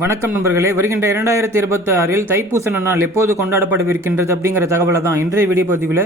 வணக்கம் நண்பர்களே. வருகின்ற இரண்டாயிரத்தி இருபத்தி ஆறில் தைப்பூச நாள் எப்போது கொண்டாடப்படவிருக்கின்றது அப்படிங்கிற தகவலை தான் இன்றைய வீடியோ பதிவில்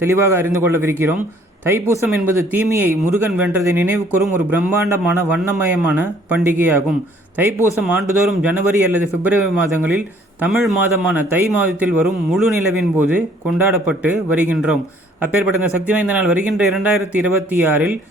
தெளிவாக அறிந்து கொள்ளவிருக்கிறோம். தைப்பூசம் என்பது தீமையை முருகன் வென்றதை நினைவு கூறும் ஒரு பிரம்மாண்டமான வண்ணமயமான பண்டிகையாகும். தைப்பூசம் ஆண்டுதோறும் ஜனவரி அல்லது பிப்ரவரி மாதங்களில் தமிழ் மாதமான தை மாதத்தில் வரும் முழு நிலவின் போது கொண்டாடப்பட்டு வருகின்றோம். அப்பேற்பட்ட இந்த சக்தி வாய்ந்த நாள் வருகின்ற இரண்டாயிரத்தி இருபத்தி ஆறில்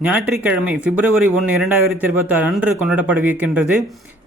ஞாயிற்றுக்கிழமை பிப்ரவரி ஒன்று இரண்டாயிரத்தி இருபத்தி ஆறு அன்று கொண்டாடப்படவிருக்கின்றது.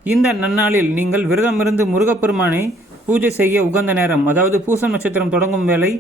இந்த நன்னாளில் நீங்கள் விரதமிருந்து முருகப்பெருமானை பூஜை செய்ய உகந்த நேரம் அதாவது பூச நட்சத்திரம் தொடங்கும் வேளை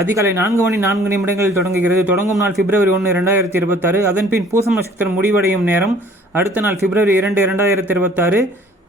அதிகாலை நான்கு மணி நான்கு நிமிடங்களில் தொடங்குகிறது. தொடங்கும் நாள் பிப்ரவரி ஒன்று இரண்டாயிரத்தி இருபத்தாறு. அதன்பின் பூசம் நட்சத்திரம் முடிவடையும் நேரம் அடுத்த நாள் பிப்ரவரி இரண்டு இரண்டாயிரத்தி இருபத்தாறு.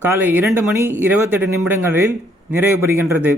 காலை இரண்டு மணி இருபத்தெட்டு நிமிடங்களில் நிறைவு பெறுகின்றது.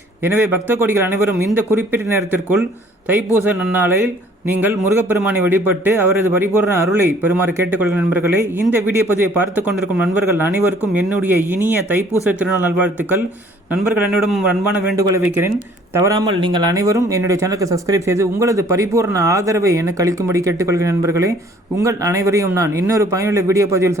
எனவே பக்த கோடிகள் அனைவரும் இந்த குறிப்பிட்ட நேரத்திற்குள் தைப்பூச நன்னாளில் நீங்கள் முருகப்பெருமானை வழிபட்டு அவரது பரிபூர்ண அருளை பெருமாறு கேட்டுக்கொள்கிற நண்பர்களே. இந்த வீடியோ பதிவை பார்த்து கொண்டிருக்கும் நண்பர்கள் அனைவருக்கும் என்னுடைய இனிய தைப்பூச திருநாள் நல்வாழ்த்துக்கள். நண்பர்கள் என்னிடம் அன்பான வேண்டுகோளை வைக்கிறேன். தவறாமல் நீங்கள் அனைவரும் என்னுடைய சேனலுக்கு சப்ஸ்கிரைப் செய்து உங்களது பரிபூர்ண ஆதரவை எனக்கு அளிக்கும்படி கேட்டுக்கொள்கிற நண்பர்களே. உங்கள் அனைவரையும் நான் இன்னொரு பயனுள்ள வீடியோ பதிவில்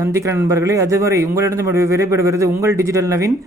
சந்திக்கிற நண்பர்களே. அதுவரை உங்களிடம் விடைபெறுவது உங்கள் டிஜிட்டல் நவீன்.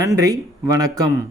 நன்றி வணக்கம்.